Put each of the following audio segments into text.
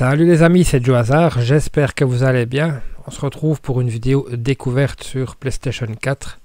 Salut les amis, c'est Joe Hazard, j'espère que vous allez bien. On se retrouve pour une vidéo découverte sur PlayStation 4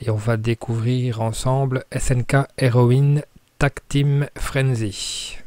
et on va découvrir ensemble SNK Heroine Tag Team Frenzy.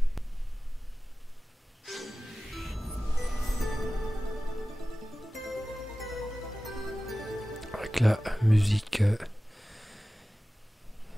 Avec la musique euh,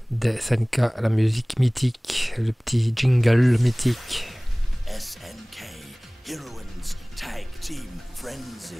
des SNK, la musique mythique, le petit jingle mythique. Heroines Tag Team Frenzy.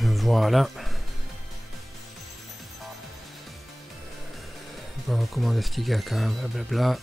Voilà. Bon, commande Stigaka, blablabla.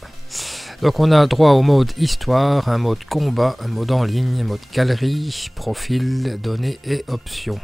Donc on a droit au mode histoire, un mode combat, un mode en ligne, un mode galerie, profil, données et options.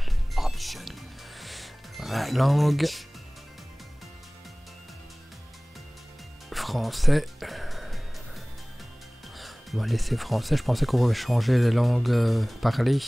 Langue, français. On va laisser français. Je pensais qu'on pouvait changer les langues euh, parlées.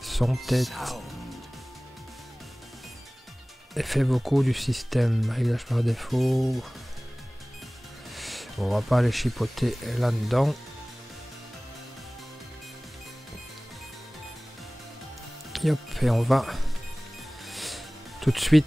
Son tête. Effets vocaux du système, réglage par défaut. On va pas les chipoter là-dedans. Yop, et on va tout de suite.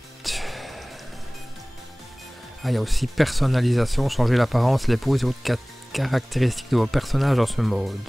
Ah, il y a aussi personnalisation, changer l'apparence, les poses et autres caractéristiques de vos personnages dans ce mode.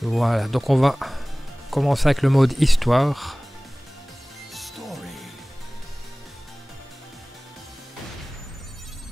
Voilà, donc on va commencer avec le mode histoire.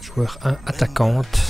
Joueur 1, attaquante.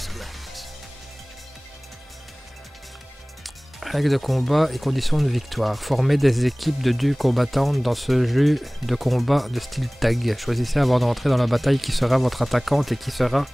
Règles de combat et conditions de victoire. Former des équipes de deux combattantes dans ce jeu de combat de style tag. Choisissez avant d'entrer dans la bataille qui sera votre attaquante et qui sera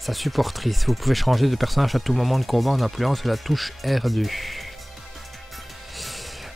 sa supportrice. Vous pouvez changer de personnage à tout moment de combat en appuyant sur la touche R2.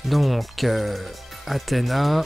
Donc, euh, Athéna,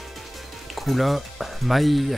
Kula, Mai,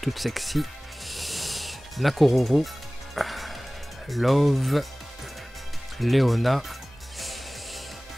toute sexy, Nakororo, Love, Léona,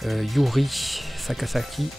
euh, Yuri, Sakasaki,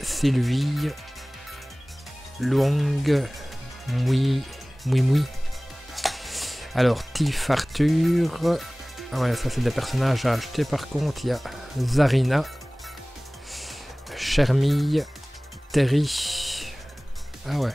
Sylvie, Luang, Mui, Mui Mui. Alors, Tiff Arthur. Ah ouais, ça c'est des personnages à acheter par contre. Il y a Zarina, Chermille, Terry. Ah ouais.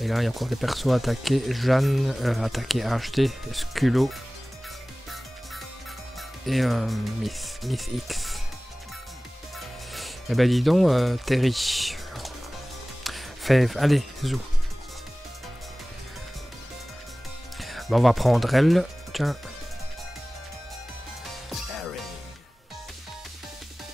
Et là, il y a encore des persos à attaquer. Jeanne, euh, attaquer à acheter. Sculo, et euh, Miss, Miss X. Eh ben dis donc, euh, Terry. Fais, allez, zou. Ben, on va prendre elle. Tiens,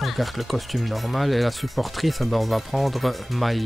on garde le costume normal. Et la supportrice, eh ben, on va prendre Mai.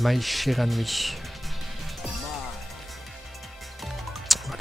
Mai Shirani.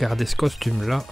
Garder ce costume là.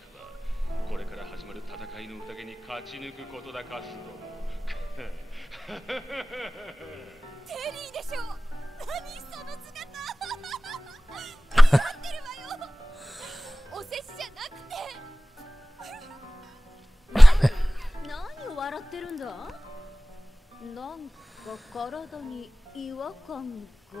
なんか体に違和感が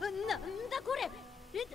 ななんだこれえ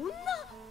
女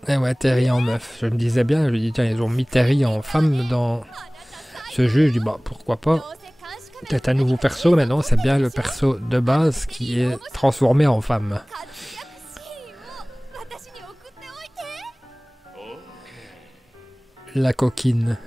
Eh ouais, Terry en meuf. Je me disais bien, je me dis, tiens, ils ont mis Terry en femme dans ce jeu. Je dis, bah pourquoi pas. どうせ監視カメラ Peut-être un nouveau perso, mais non, c'est bien le perso de base qui est transformé en femme. 活躍シーンを私に送っておいてオーケ La coquine.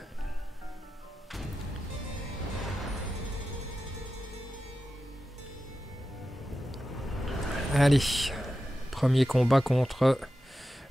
Allez, premier combat contre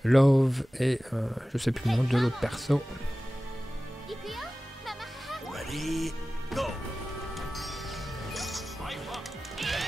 Love et euh, je sais plus le nom de l'autre perso.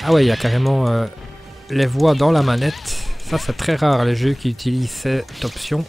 Ah ouais, il y a carrément euh, les voix dans la manette. Ça, c'est très rare les jeux qui utilisent cette option.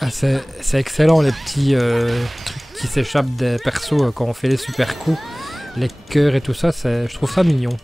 Ah, c'est excellent les petits euh, trucs qui s'échappent des persos quand on fait les super coups. Les cœurs et tout ça, je trouve ça mignon.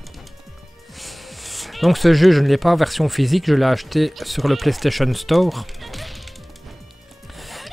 Donc ce jeu, je ne l'ai pas en version physique, je l'ai acheté sur le PlayStation Store.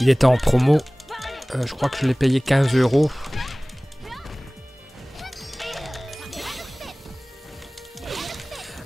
Il était en promo. Euh, je crois que je l'ai payé 15 euros.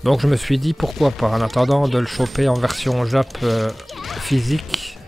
Donc je me suis dit pourquoi pas, en attendant de le choper en version Jap euh, physique.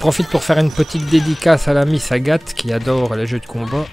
Profite pour faire une petite dédicace à l'ami Sagat qui adore les jeux de combat.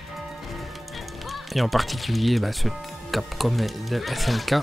Et en particulier bah, de Capcom et de SNK.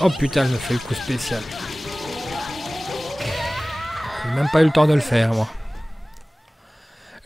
Oh putain, je me fais le coup spécial. J'ai même pas eu le temps de le faire, moi.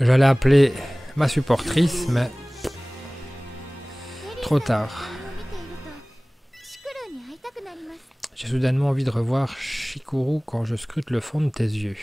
J'allais appeler ma supportrice, mais... Trop tard. J'ai soudainement envie de revoir Shikuru quand je scrute le fond de tes yeux.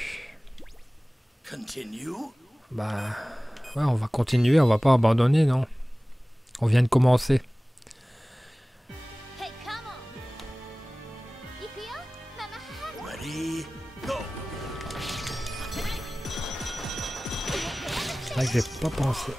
Bah... On va continuer, on va pas abandonner, non? On vient de commencer. C'est vrai que j'ai pas pensé.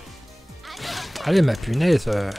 Allez ma punaise euh.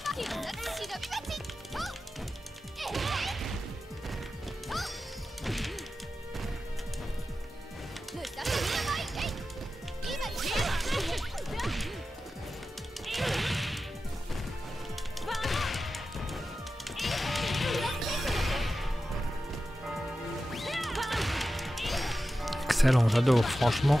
J'adore, franchement.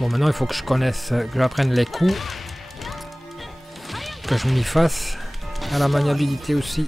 Bon, maintenant il faut que je connaisse, euh, que j'apprenne les coups. Que je m'y fasse. À la maniabilité aussi.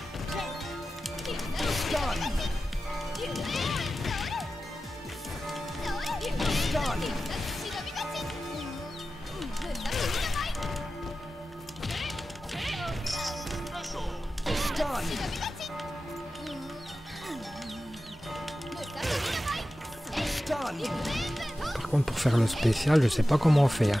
Pour faire le spécial, je sais pas comment faire.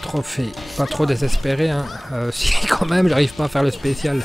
Trophée. Pas trop désespéré, hein. Euh, si, quand même, j'arrive pas à faire le spécial.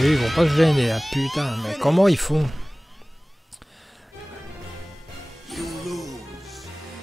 Oui, ils vont pas se gêner, ah putain. Mais comment ils font?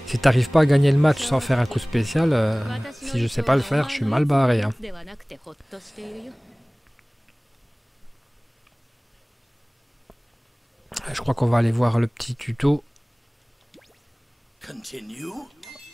Si t'arrives pas à gagner le match sans faire un coup spécial, euh, si je sais pas le faire, je suis mal barré. Hein. Ah, je crois qu'on va aller voir le petit tuto. Continue.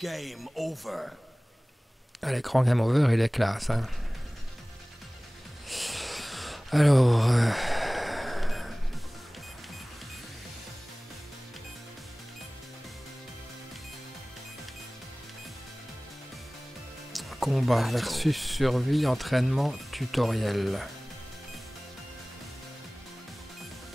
Game over. Ah, l'écran Game Over, il est classe. Hein. Alors... Euh, Combat versus survie, entraînement, tutoriel.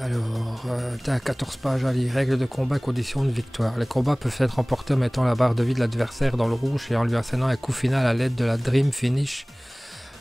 Alors, euh, t'as 14 pages à lire. Règles de combat, conditions de victoire. Les combats peuvent être remportés en mettant la barre de vie de l'adversaire dans le rouge et en lui assénant un coup final à l'aide de la Dream Finish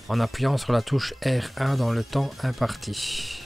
en appuyant sur la touche R1 dans le temps imparti.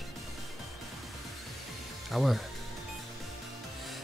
Ah ouais.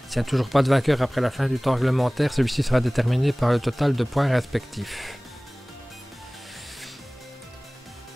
S'il n'y a toujours pas de vainqueur après la fin du temps réglementaire, celui-ci sera déterminé par le total de points respectifs.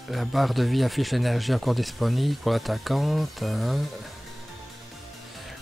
La barre de vie affiche l'énergie encore disponible pour l'attaquante. hein.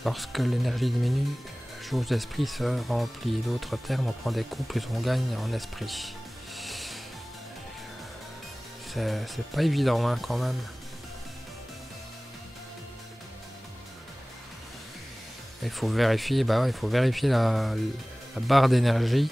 Lorsque l'énergie diminue, jauge d'esprit se remplit. D'autres termes, on prend des coups plus on gagne en esprit. C'est pas évident hein, quand même. Il faut vérifier, bah il faut vérifier la, barre d'énergie.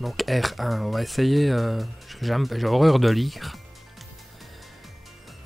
Donc R1, on va essayer. euh, J'ai horreur de lire.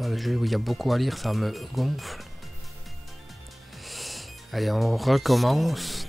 Dans le jeu où il y a beaucoup à lire, ça me gonfle. Allez, on recommence.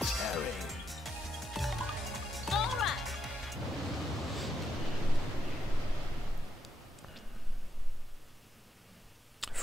Terry.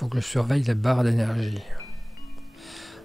faut que je surveille les barres d'énergie.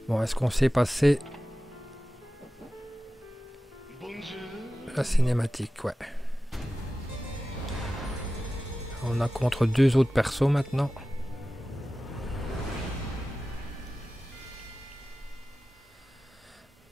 Bon, est-ce qu'on s'est passé la cinématique? Ouais. On a contre deux autres persos maintenant.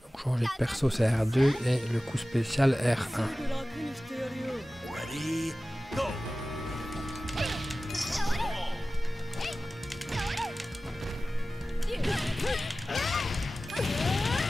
Donc changer de perso c'est R2 et le coup spécial R1.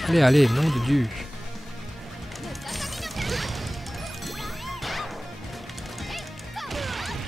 Allez, allez, nom de Dieu.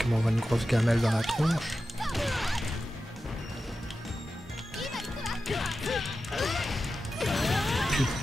Comment on voit une grosse gamelle dans la tronche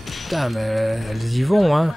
Putain, mais elles y vont, hein.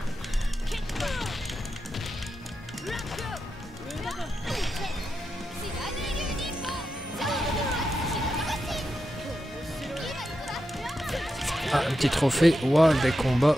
Petit trophée. Ouah, des combats.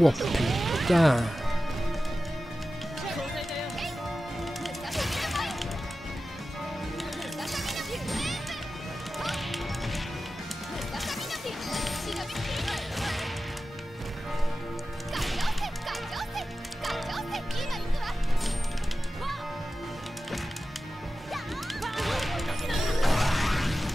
Wow, putain.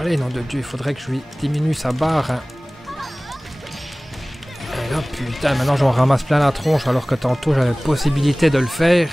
Allez, nom de Dieu, il faudrait que je lui diminue sa barre. Hein. Et là, putain, maintenant j'en ramasse plein la tronche alors que tantôt j'avais possibilité de le faire.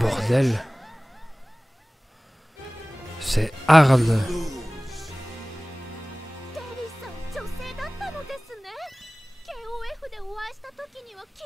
Bordel. C'est hard.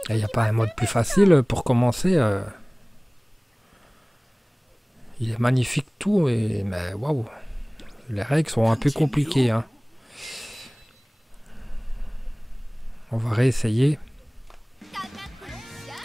Eh, il n'y a pas un mode plus facile pour commencer euh, il est magnifique tout, et... mais waouh. Les règles sont un peu compliquées. Hein. On va réessayer.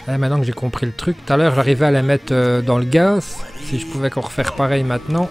Eh, maintenant que j'ai compris le truc, tout à l'heure j'arrivais à les mettre euh, dans le gaz. Si je pouvais encore faire pareil maintenant.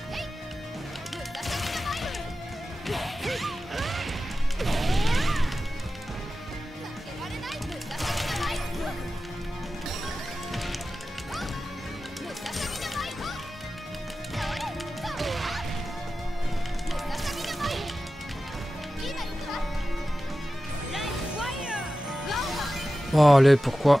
Oh, allez, pourquoi?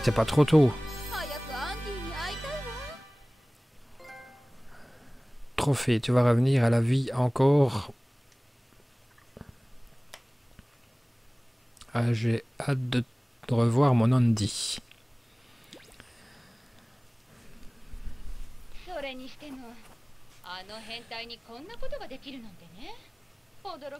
pas trop tôt. Trophée, tu vas revenir à la vie encore. Ah, j'ai hâte de revoir mon Andy.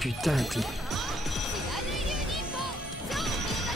putain.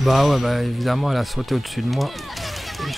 Bah ouais, bah évidemment, elle a sauté au-dessus de moi.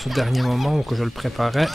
Au dernier moment où je le préparais.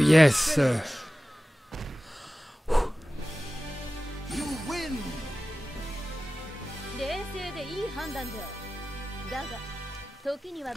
Yes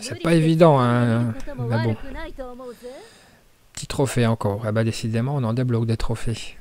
C'est pas évident, hein, mais bon trophées encore. Eh ben, décidément, on en débloque des trophées.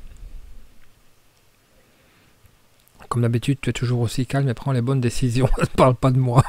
Comme d'habitude, tu es toujours aussi calme et prends les bonnes décisions. ne parle pas de moi.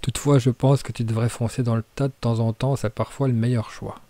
Toutefois, je pense que tu devrais foncer dans le tas de temps en temps. C'est parfois le meilleur choix.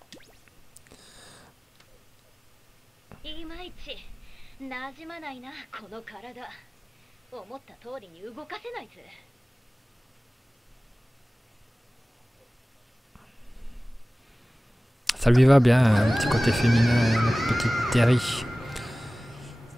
Ça lui va bien, un petit côté féminin, petite Terry.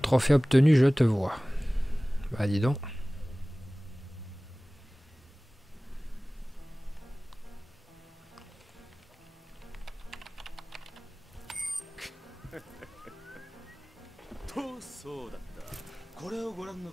Trophée obtenu, je te vois. Bah dis donc.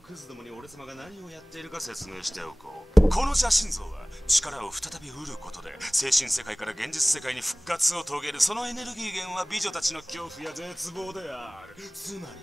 クズどもに俺様が何をやっているか説明しておこう。この邪神像は力を再び得ることで精神世界から現実世界に復活を遂げるそのエネルギー源は美女たちの恐怖や絶望である。つまり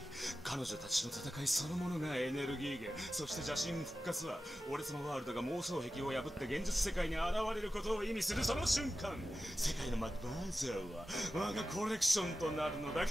彼女たちの戦いそのものがエネルギー源。そして邪神復活は俺様ワールドが妄想壁を破って現実世界に現れることを意味するその瞬間。世界のマックバーザーは我がコレクションとなるのだ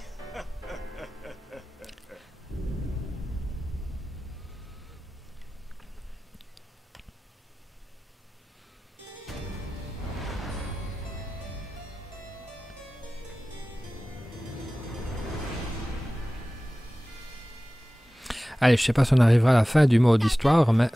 Allez, je sais pas si on arrivera à la fin du mode histoire, mais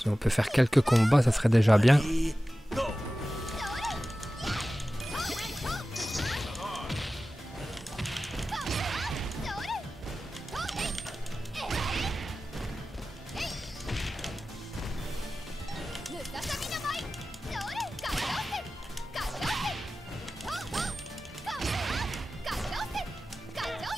si on peut faire quelques combats, ça serait déjà bien.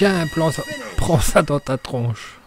chien, prends ça, prends ça dans ta tronche.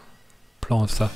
Plan ça.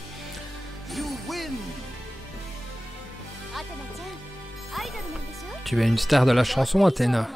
Tu es une star de la chanson, Athéna.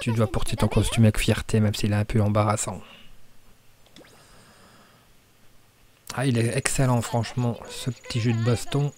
Tu dois porter ton costume avec fierté, même s'il est un peu embarrassant. Ah, il est excellent, franchement, ce petit jus de baston.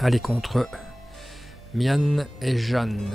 Allez contre Mian et Jeanne.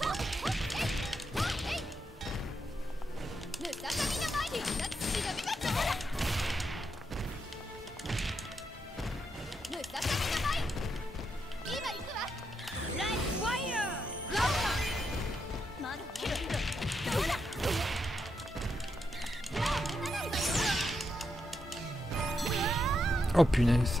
Oh punaise.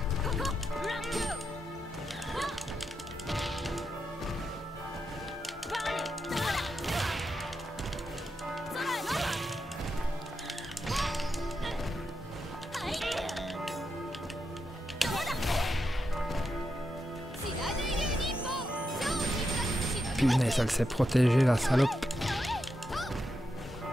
Punaise, elle s'est protégée la salope.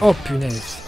Oh punaise.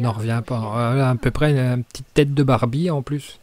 N'en reviens pas. Voilà, à peu près une petite tête de Barbie en plus.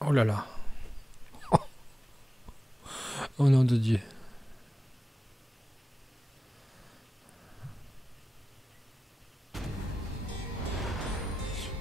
Oh là là. Oh nom de Dieu.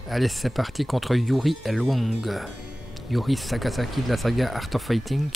Allez, c'est parti contre Yuri Luang. Yuri Sakasaki de la saga Art of Fighting.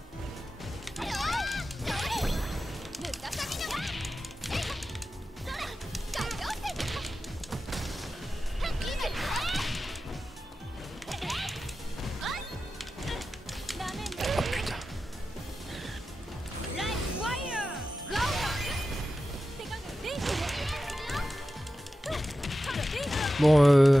Bon, euh...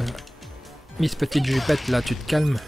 Miss Petite Jupette, là, tu te calmes.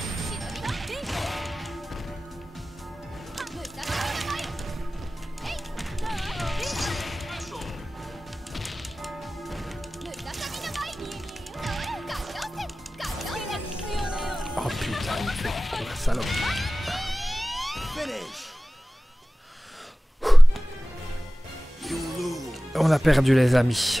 On a perdu les amis.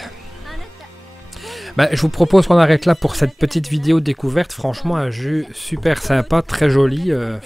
Ben, je vous propose qu'on arrête là pour cette petite vidéo découverte. Franchement, un jeu super sympa, très joli. Euh,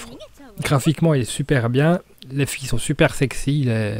graphiquement, il est super bien. Les filles sont super sexy. Les,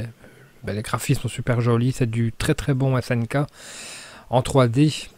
bah, graphismes sont super jolis. C'est du très très bon SNK en 3D.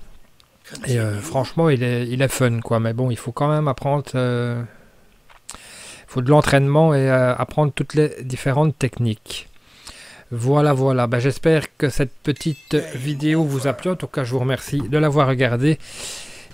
Et euh, franchement, il est, il est fun, quoi. Mais bon, il faut quand même apprendre euh, faut de l'entraînement et euh, apprendre toutes les différentes techniques. Voilà, voilà. Ben, J'espère que cette petite vidéo vous a plu. En tout cas, je vous remercie de l'avoir regardée.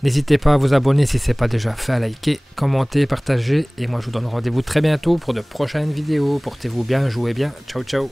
N'hésitez pas à vous abonner si ce n'est pas déjà fait, à liker, commenter, partager. Et moi, je vous donne rendez-vous très bientôt pour de prochaines vidéos. Portez-vous bien, jouez bien. Ciao, ciao.